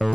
Os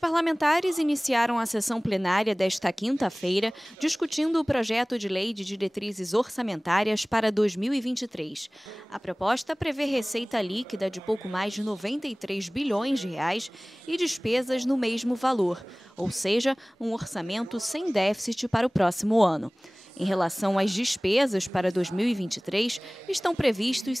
parlamentares iniciaram a sessão plenária desta quinta-feira discutindo o projeto de lei de diretrizes orçamentárias para 2023. A proposta prevê receita líquida de pouco mais de 93 bilhões de reais e despesas no mesmo valor, ou seja, um orçamento sem déficit para o próximo ano. Em relação às despesas para 2023, estão previstos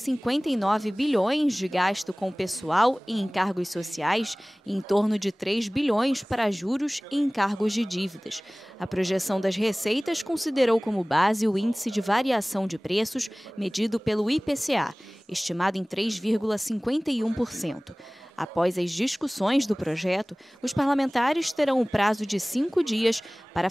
59 bilhões de gasto com pessoal e encargos sociais e em torno de 3 bilhões para juros e encargos de dívidas. A projeção das receitas considerou como base o índice de variação de preços medido pelo IPCA, estimado em 3,51%. Após as discussões do projeto, os parlamentares terão o prazo de cinco dias para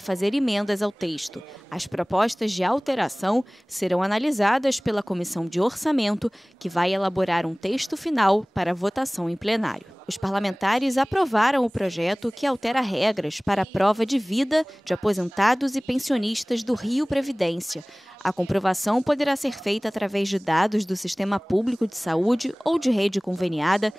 fazer emendas ao texto. As propostas de alteração serão analisadas pela Comissão de Orçamento, que vai elaborar um texto final para votação em plenário. Os parlamentares aprovaram o projeto que altera regras para a prova de vida de aposentados e pensionistas do Rio Previdência. A comprovação poderá ser feita através de dados do Sistema Público de Saúde ou de rede conveniada,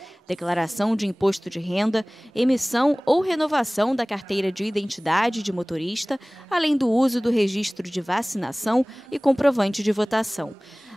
declaração de imposto de renda, emissão ou renovação da carteira de identidade de motorista, além do uso do registro de vacinação e comprovante de votação.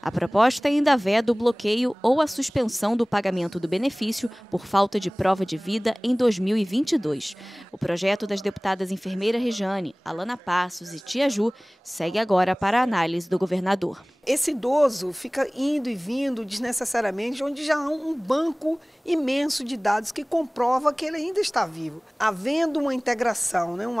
A proposta ainda veda o bloqueio ou a suspensão do pagamento do benefício por falta de prova de vida em 2022. O projeto das deputadas enfermeira Rejane, Alana Passos e Tia Ju segue agora para a análise do governador. Esse idoso fica indo e vindo desnecessariamente, onde já há um banco imenso de dados que comprova que ele ainda está vivo. Havendo uma integração, né, um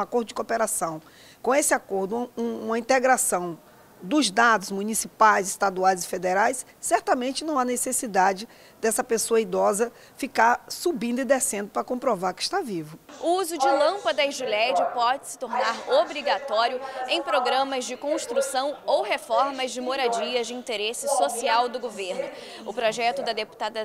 acordo de cooperação, com esse acordo, um, uma integração dos dados municipais, estaduais e federais, certamente não há necessidade dessa pessoa idosa ficar subindo e descendo para comprovar que está vivo. O uso de lâmpadas de LED pode se tornar obrigatório em programas de construção ou reformas de moradias de interesse social do governo. O projeto da deputada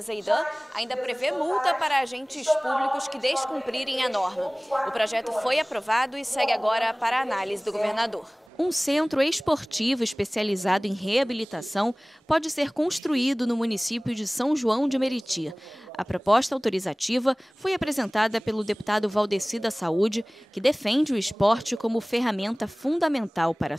Zeidan ainda prevê multa para agentes públicos que descumprirem a norma. O projeto foi aprovado e segue agora para a análise do governador. Um centro esportivo especializado em reabilitação pode ser construído no município de São João de Meriti. A proposta autorizativa foi apresentada pelo deputado Valdeci da Saúde, que defende o esporte como ferramenta fundamental para a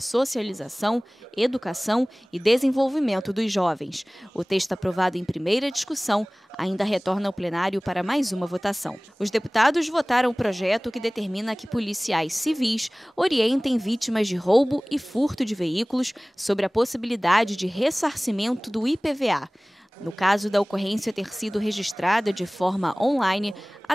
socialização, educação e desenvolvimento dos jovens. O texto aprovado em primeira discussão ainda retorna ao plenário para mais uma votação. Os deputados votaram o projeto que determina que policiais civis orientem vítimas de roubo e furto de veículos sobre a possibilidade de ressarcimento do IPVA. No caso da ocorrência ter sido registrada de forma online, a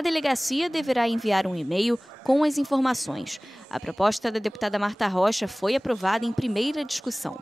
delegacia deverá enviar um e-mail com as informações. A proposta da deputada Marta Rocha foi aprovada em primeira discussão.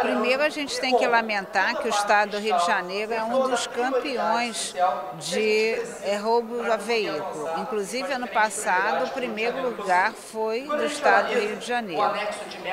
Primeiro, a gente tem que lamentar que o estado do Rio de Janeiro é um dos campeões de é, roubo a veículo. Inclusive, ano passado, o primeiro lugar foi do estado do Rio de Janeiro.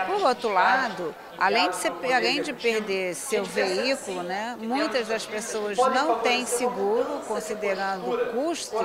Por outro lado, Além de, ser, além de perder seu veículo, né, muitas das pessoas não têm seguro, considerando o custo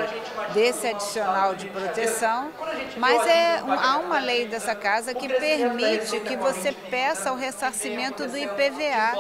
desse adicional de proteção, mas é, há uma lei dessa casa que permite que você peça o ressarcimento do IPVA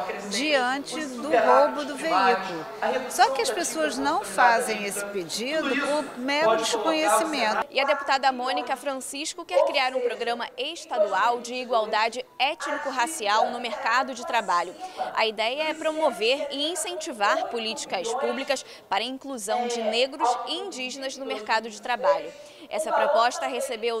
diante do roubo do veículo. Só que as pessoas não fazem esse pedido por mero desconhecimento. E a deputada Mônica Francisco quer criar um programa estadual de igualdade étnico-racial racial no mercado de trabalho. A ideia é promover e incentivar políticas públicas para a inclusão de negros e indígenas no mercado de trabalho. Essa proposta recebeu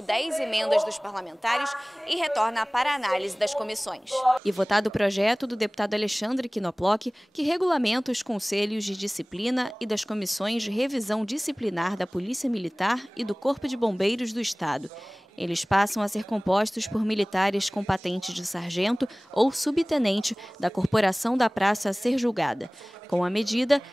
10 emendas dos parlamentares e retorna para análise das comissões. E votado o projeto do deputado Alexandre Quinoploc, que regulamenta os conselhos de disciplina e das comissões de revisão disciplinar da Polícia Militar e do Corpo de Bombeiros do Estado. Eles passam a ser compostos por militares com patente de sargento ou subtenente da corporação da praça a ser julgada. Com a medida,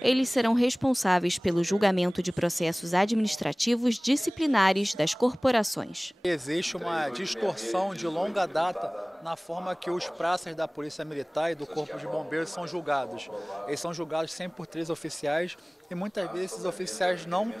eles serão responsáveis pelo julgamento de processos administrativos disciplinares das corporações. Existe uma distorção de longa data na forma que os praças da Polícia Militar e do Corpo de Bombeiros são julgados. Eles são julgados sempre por três oficiais e muitas vezes esses oficiais não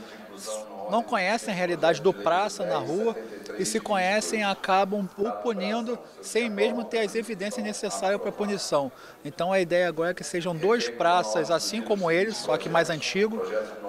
não conhecem a realidade do praça na rua e se conhecem acabam o punindo sem mesmo ter as evidências necessárias para punição. Então a ideia agora é que sejam dois praças assim como eles, só que mais antigo,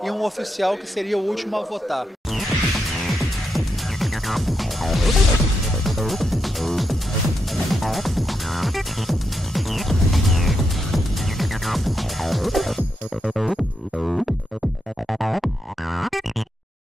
e um oficial que seria o último a votar.